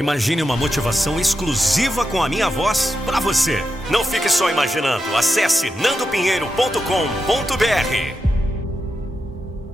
Imagine uma motivação exclusiva com a minha voz para você. Não fique só imaginando. Acesse nandopinheiro.com.br.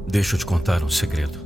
Deixa eu te contar um segredo.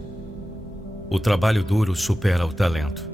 O trabalho duro supera o talento.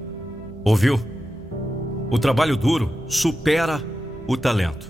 Ouviu? O trabalho duro supera o talento.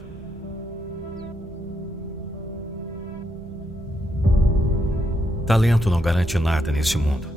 Talento não garante nada nesse mundo.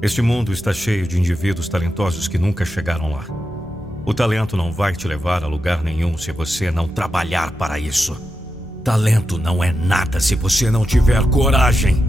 Este mundo está cheio de indivíduos talentosos que nunca chegaram lá. O talento não vai te levar a lugar nenhum se você não trabalhar para isso. Talento não é nada se você não tiver coragem.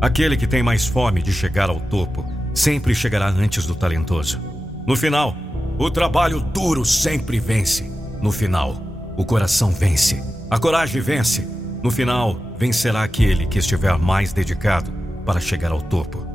Aquele que tem mais fome de chegar ao topo sempre chegará antes do talentoso. No final, o trabalho duro sempre vence. No final, o coração vence. A coragem vence. No final, vencerá aquele que estiver mais dedicado para chegar ao topo.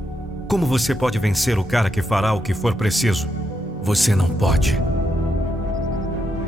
Como você pode vencer o cara que fará o que for preciso? Você não pode.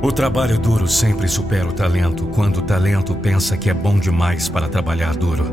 O trabalho duro sempre supera o talento quando o talento pensa que é bom demais para trabalhar duro.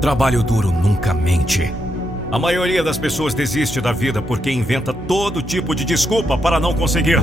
Trabalho duro nunca mente. A maioria das pessoas desiste da vida porque inventa todo tipo de desculpa para não conseguir.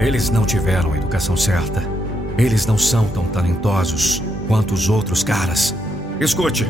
Eles não tiveram a educação certa. Eles não são tão talentosos quanto os outros caras. Escute: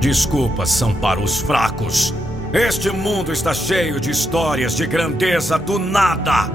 desculpas são para os fracos. Este mundo está cheio de histórias de grandeza do nada.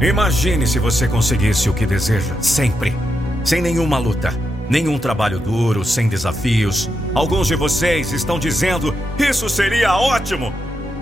Imagine se você conseguisse o que deseja, sempre. Sem nenhuma luta, nenhum trabalho duro, sem desafios. Alguns de vocês estão dizendo: Isso seria ótimo!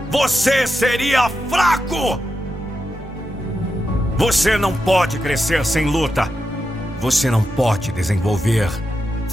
Você seria fraco! Você não pode crescer sem luta. Você não pode desenvolver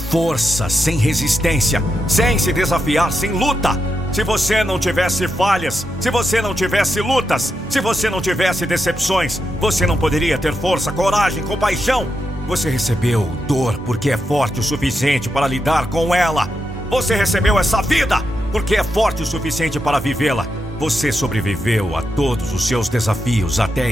força sem resistência, sem se desafiar sem luta. Se você não tivesse falhas, se você não tivesse lutas, se você não tivesse decepções, você não poderia ter força, coragem, compaixão. Você recebeu dor porque é forte o suficiente para lidar com ela. Você recebeu essa vida porque é forte o suficiente para vivê-la. Você sobreviveu a todos os seus desafios até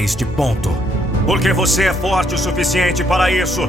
este ponto. Porque você é forte o suficiente para isso.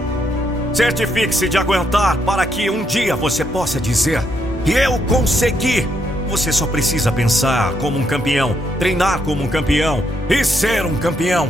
Certifique-se de aguentar para que um dia você possa dizer: Eu consegui! Você só precisa pensar como um campeão, treinar como um campeão e ser um campeão.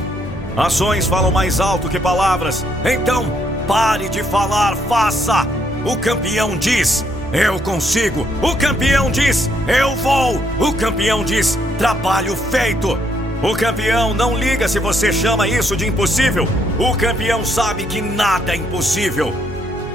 Ações falam mais alto que palavras, então pare de falar, faça. O campeão diz: Eu consigo. O campeão diz: Eu vou. O campeão diz: Trabalho feito. O campeão não liga se você chama isso de impossível. O campeão sabe que nada é impossível.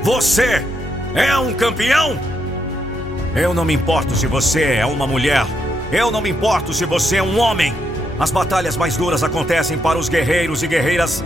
Você é um campeão? Eu não me importo se você é uma mulher. Eu não me importo se você é um homem. As batalhas mais duras acontecem para os guerreiros e guerreiras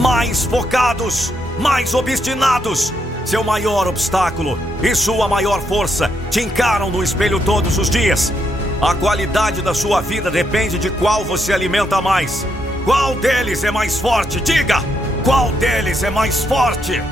mais focados, mais obstinados. Seu maior obstáculo e sua maior força te encaram no espelho todos os dias. A qualidade da sua vida depende de qual você alimenta mais. Qual deles é mais forte? Diga! Qual deles é mais forte?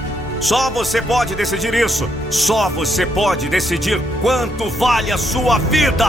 Só você pode decidir isso. Só você pode decidir quanto vale a sua vida.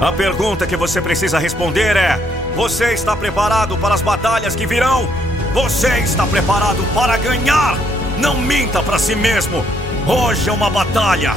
A pergunta que você precisa responder é: Você está preparado para as batalhas que virão? Você está preparado para ganhar? Não minta para si mesmo. Hoje é uma batalha.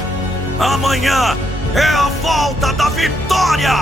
Amanhã é a volta da vitória.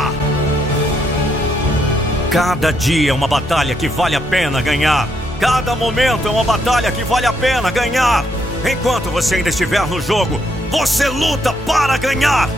Cada dia é uma batalha que vale a pena ganhar. Cada momento é uma batalha que vale a pena ganhar. Enquanto você ainda estiver no jogo, você luta para ganhar.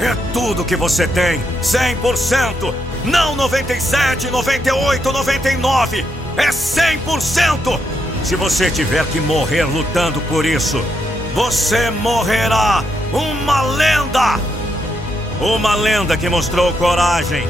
É tudo que você tem, 100%. Não 97, 98, 99. É 100%. Se você tiver que morrer lutando por isso, você morrerá uma lenda. Uma lenda que mostrou coragem.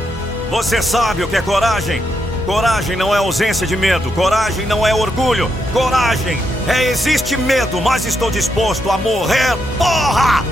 Você sabe o que é coragem? Coragem não é ausência de medo, coragem não é orgulho, coragem é existe medo, mas estou disposto a morrer, porra!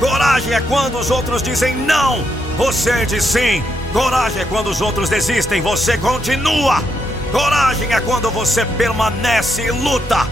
Coragem é quando os outros dizem não, você diz sim. Coragem é quando os outros desistem, você continua. Coragem é quando você permanece e luta.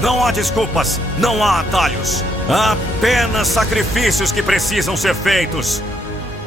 Não há desculpas, não há atalhos. Há apenas sacrifícios que precisam ser feitos.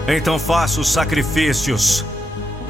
Então faça os sacrifícios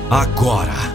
agora.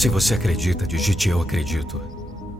Se você acredita, digite Eu Acredito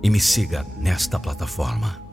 e me siga nesta plataforma.